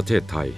ประเทศไทย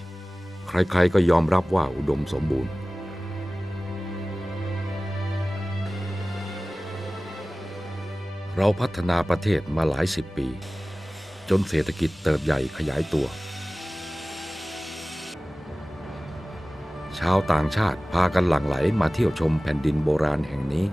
ใครๆก็ยอมรับว่าอุดมสมบูรณ์ เราพัฒนาประเทศมาหลายสิบปี จนเศรษฐกิจเติบใหญ่ขยายตัว ชาวต่างชาติพากันหลั่งไหลมาเที่ยวชมแผ่นดินโบราณแห่งนี้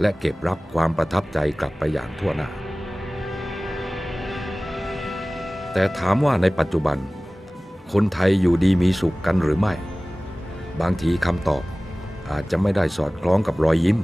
และเก็บรับความประทับใจกลับไปอย่างทั่วหน้าแต่ถามว่าในปัจจุบัน คนไทยอยู่ดีมีสุขกันหรือไม่ บางทีคำตอบอาจจะไม่ได้สอดคล้องกับรอยยิ้ม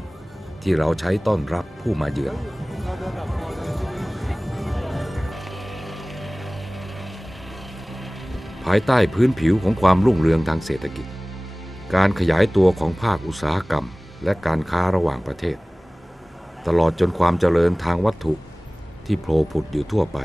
ที่เราใช้ต้อนรับผู้มาเยือนภายใต้พื้นผิวของความรุ่งเรืองทางเศรษฐกิจ การขยายตัวของภาคอุตสาหกรรม และการค้าระหว่างประเทศ ตลอดจนความเจริญทางวัตถุที่โผล่ผุดอยู่ทั่วไป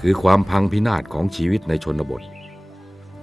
คือความพังพินาศของชีวิตในชนบท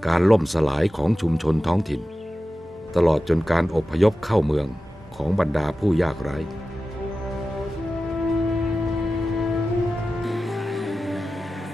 การล่มสลายของชุมชนท้องถิ่น ตลอดจนการอพยพเข้าเมืองของบรรดาผู้ยากไร้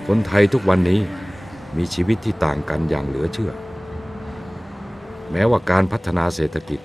คนไทยทุกวันนี้มีชีวิตที่ต่างกันอย่างเหลือเชื่อ แม้ว่าการพัฒนาเศรษฐกิจ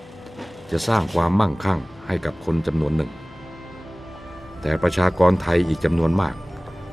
จะสร้างความมั่งคั่งให้กับคนจำนวนหนึ่ง แต่ประชากรไทยอีกจำนวนมาก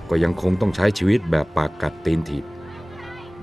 ก็ยังคงต้องใช้ชีวิตแบบปากกัดตีนถีบ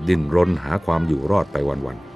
ดิ้นรนหาความอยู่รอดไปวันๆ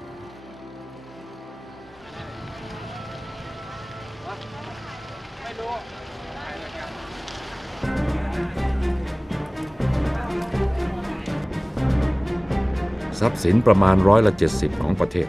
ทรัพย์สินประมาณร้อยละ70 ของประเทศ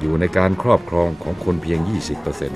อยู่ในการครอบครองของคนเพียง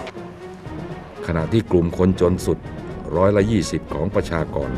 20%ขณะที่กลุ่มคนจนสุดร้อยละ 20 ของประชากร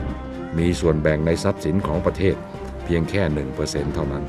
มีส่วนแบ่งในทรัพย์สินของประเทศเพียงแค่ 1%เท่านั้น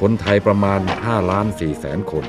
คนไทยประมาณ 5 ล้าน4แสนคน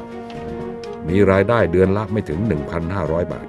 มีรายได้เดือนละไม่ถึง 1,500 บาท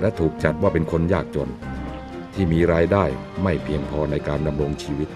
และถูกจัดว่าเป็นคนยากจน ที่มีรายได้ไม่เพียงพอในการดำรงชีวิต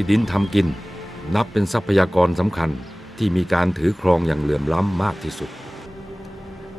ที่ดินทำกิน นับเป็นทรัพยากรสำคัญที่มีการถือครองอย่างเหลื่อมล้ำมากที่สุด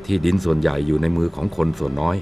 ที่ดินส่วนใหญ่อยู่ในมือของคนส่วนน้อย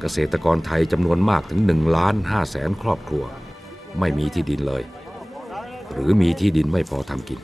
เกษตรกรไทยจำนวนมากถึง1ล้าน5แสนครอบครัว ไม่มีที่ดินเลย หรือมีที่ดินไม่พอทำกิน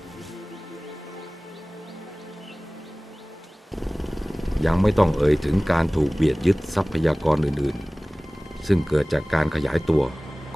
ยังไม่ต้องเอ่ยถึงการถูกเบียดยึดทรัพยากรอื่นๆ ซึ่งเกิดจากการขยายตัว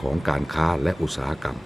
ของการค้าและอุตสาหกรรม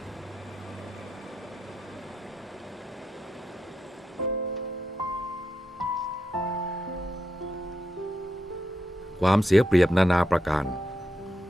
ความเสียเปรียบนานาประการ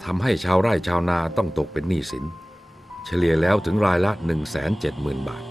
ทำให้ชาวไร่ชาวนาต้องตกเป็นหนี้สิน เฉลี่ยแล้วถึงรายละ 170,000 บาท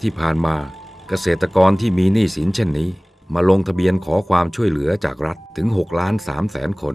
ที่ผ่านมาเกษตรกรที่มีหนี้สินเช่นนี้ มาลงทะเบียนขอความช่วยเหลือจากรัฐถึง6ล้าน3แสนคน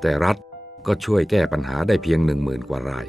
แต่รัฐก็ช่วยแก้ปัญหาได้เพียง 1 0,000 กว่าราย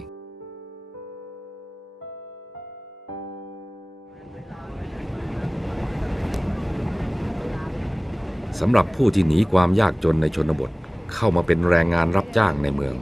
สำหรับผู้ที่หนีความยากจนในชนบทเข้ามาเป็นแรงงานรับจ้างในเมือง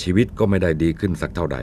ชีวิตก็ไม่ได้ดีขึ้นสักเท่าใด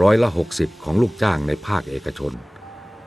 ร้อยละ 60 ของลูกจ้างในภาคเอกชน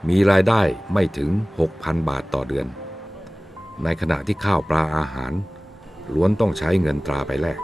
มีรายได้ไม่ถึง 6,000 บาทต่อเดือน ในขณะที่ข้าวปลาอาหาร ล้วนต้องใช้เงินตราไปแลก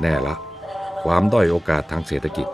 แน่ละ ความด้อยโอกาสทางเศรษฐกิจ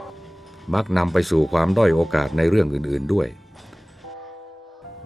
มักนำไปสู่ความด้อยโอกาสในเรื่องอื่นๆด้วย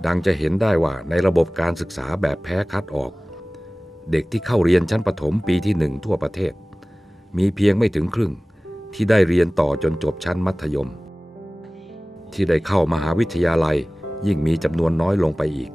ดังจะเห็นได้ว่าในระบบการศึกษาแบบแพ้คัดออก เด็กที่เข้าเรียนชั้นประถมปีที่หนึ่งทั่วประเทศ มีเพียงไม่ถึงครึ่งที่ได้เรียนต่อจนจบชั้นมัธยม ที่ได้เข้ามหาวิทยาลัยยิ่งมีจำนวนน้อยลงไปอีก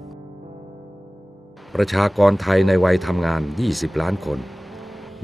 ประชากรไทยในวัยทำงาน 20 ล้านคน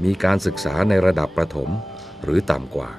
มีการศึกษาในระดับประถมหรือต่ำกว่า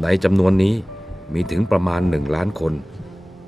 ในจำนวนนี้มีถึงประมาณหนึ่งล้านคน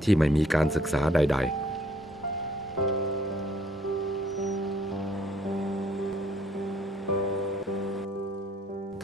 ที่ไม่มีการศึกษาใด ๆ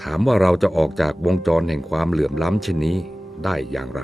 ถามว่าเราจะออกจากวงจรแห่งความเหลื่อมล้ำเช่นนี้ได้อย่างไร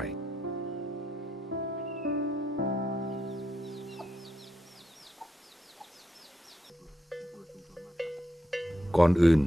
ก่อนอื่น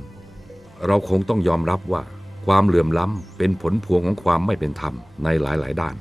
เราคงต้องยอมรับว่า ความเหลื่อมล้ำเป็นผลพวงของความไม่เป็นธรรมในหลายๆ ด้าน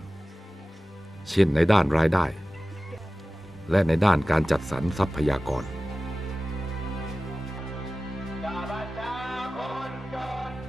เช่นในด้านรายได้ และในด้านการจัดสรรทรัพยากร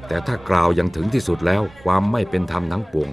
แต่ถ้ากล่าวอย่างถึงที่สุดแล้วความไม่เป็นธรรมทั้งปวง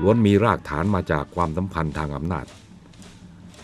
ล้วนมีรากฐานมาจากความสัมพันธ์ทางอำนาจ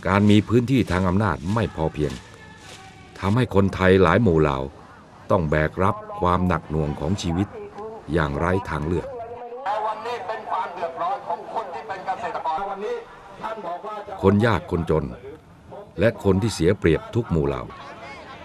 การมีพื้นที่ทางอำนาจไม่พอเพียงทำให้คนไทยหลายหมู่เหล่าต้องแบกรับความหนักหน่วงของชีวิต อย่างไร้ทางเลือกแต่วันนี้เป็นความเดือดร้อนของคนที่เป็นเกษตรกรวันนี้ท่านบอกว่าจะคนยากคนจน และคนที่เสียเปรียบทุกหมู่เหล่า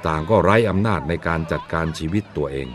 ต่างก็ไร้อำนาจในการจัดการชีวิตตัวเอง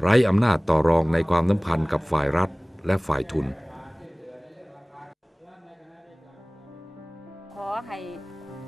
ไร้อำนาจต่อรองในความสัมพันธ์กับฝ่ายรัฐและฝ่ายทุน ขอให้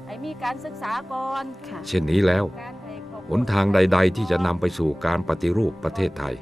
ให้มีการศึกษาก่อนค่ะเช่นนี้แล้วการให้ครอบหนทางใด ๆ ที่จะนำไปสู่การปฏิรูปประเทศไทย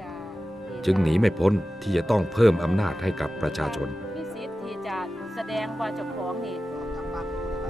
จึงหนีไม่พ้นที่จะต้องเพิ่มอำนาจให้กับประชาชนมีสิทธิ์ที่จะแสดงว่าเจ้าของนี่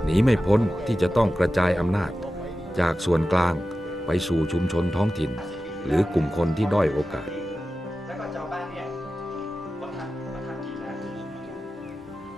หนีไม่พ้นที่จะต้องกระจายอำนาจ จากส่วนกลางไปสู่ชุมชนท้องถิ่น หรือกลุ่มคนที่ด้อยโอกาสแล้วก็ชาวบ้านเนี่ยมาทำมาทำกินนะ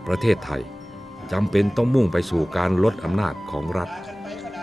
ประเทศไทยจำเป็นต้องมุ่งไปสู่การลดอำนาจของรัฐ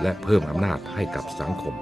และเพิ่มอำนาจให้กับสังคม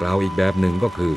กล่าวอีกแบบหนึ่งก็คือ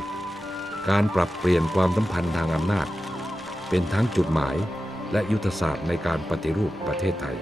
การปรับเปลี่ยนความสัมพันธ์ทางอำนาจ เป็นทั้งจุดหมายและยุทธศาสตร์ในการปฏิรูปประเทศไทย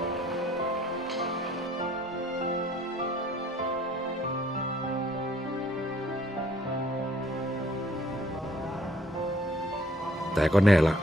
แต่ก็แน่ละ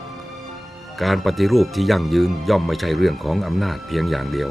การปฏิรูปที่ยั่งยืนย่อมไม่ใช่เรื่องของอำนาจเพียงอย่างเดียว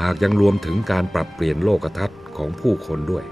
หากยังรวมถึงการปรับเปลี่ยนโลกทัศน์ของผู้คนด้วย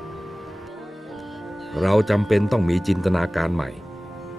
เราจำเป็นต้องมีจินตนาการใหม่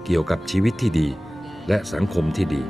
เกี่ยวกับชีวิตที่ดีและสังคมที่ดี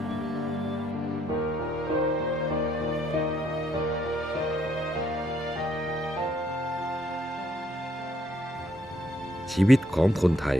ชีวิตของคนไทย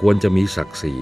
ควรจะมีศักดิ์ศรี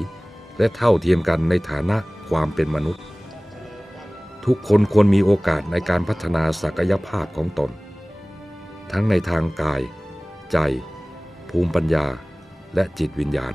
และเท่าเทียมกันในฐานะความเป็นมนุษย์ ทุกคนควรมีโอกาสในการพัฒนาศักยภาพของตน ทั้งในทางกาย ใจ ภูมิปัญญาและจิตวิญญาณ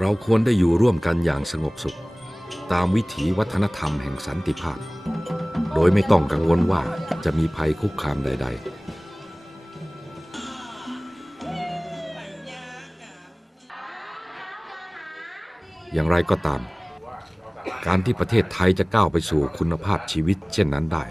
เราควรได้อยู่ร่วมกันอย่างสงบสุข ตามวิถีวัฒนธรรมแห่งสันติภาพ โดยไม่ต้องกังวลว่าจะมีภัยคุกคามใด ๆอย่างไรก็ตาม การที่ประเทศไทยจะก้าวไปสู่คุณภาพชีวิตเช่นนั้นได้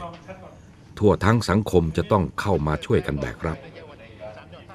ทั่วทั้งสังคมจะต้องเข้ามาช่วยกันแบกรับ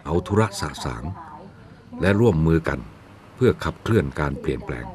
เอาธุระสะสาง และร่วมมือกันเพื่อขับเคลื่อนการเปลี่ยนแปลง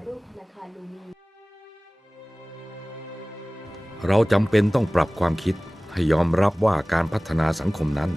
เราจำเป็นต้องปรับความคิดให้ยอมรับว่าการพัฒนาสังคมนั้น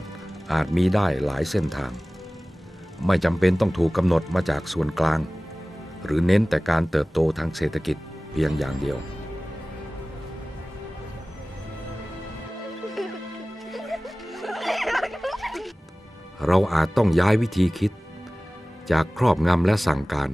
อาจมีได้หลายเส้นทาง ไม่จำเป็นต้องถูกกำหนดมาจากส่วนกลาง หรือเน้นแต่การเติบโตทางเศรษฐกิจ เพียงอย่างเดียว เราอาจต้องย้ายวิธีคิด จากครอบงำและสั่งการ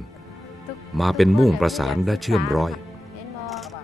มาเป็นมุ่งประสานและเชื่อมร้อย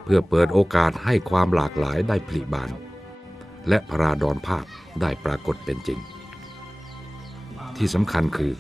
เพื่อเปิดโอกาสให้ความหลากหลายได้ผลิบาน และพราดอนภาพได้ปรากฏเป็นจริง ที่สำคัญคือ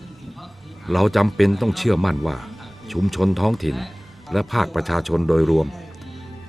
เราจำเป็นต้องเชื่อมั่นว่าชุมชนท้องถิ่น และภาคประชาชนโดยรวม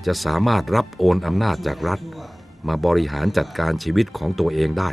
จะสามารถรับโอนอำนาจจากรัฐ มาบริหารจัดการชีวิตของตัวเองได้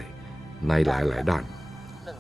ในหลาย ๆ ด้านการ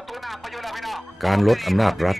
ะตูน้ำประยุทธ์พี่น้องการลดอำนาจรัฐ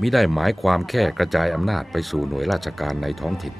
มิได้หมายความแค่กระจายอำนาจไปสู่หน่วยราชการในท้องถิ่น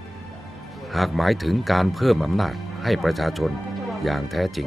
หากหมายถึงการเพิ่มอำนาจให้ประชาชนอย่างแท้จริง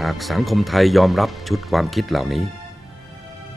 หากสังคมไทยยอมรับชุดความคิดเหล่านี้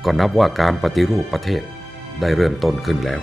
ก็นับว่าการปฏิรูปประเทศได้เริ่มต้นขึ้นแล้ว